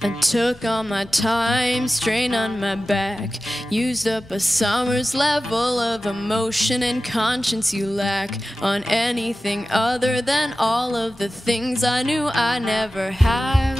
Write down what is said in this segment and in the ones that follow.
I took all my time, strain on my back. Used up a summer's level of emotion and conscience you lack on anything other than all of the things I knew I never had.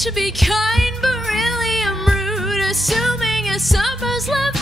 to be kind, but really I'm rude, assuming a summer's left.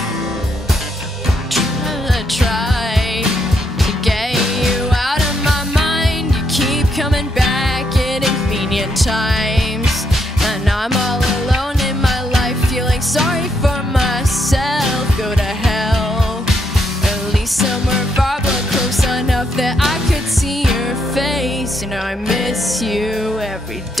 you every day.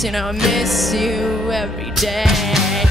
face and I miss you every day.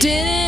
Didn't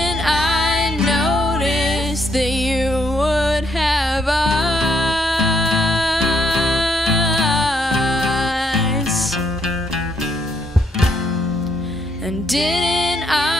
And didn't I?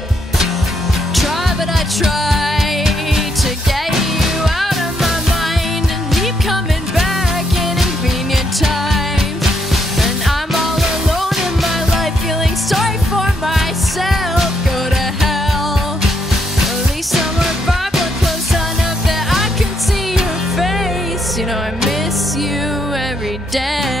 you know I miss you every day.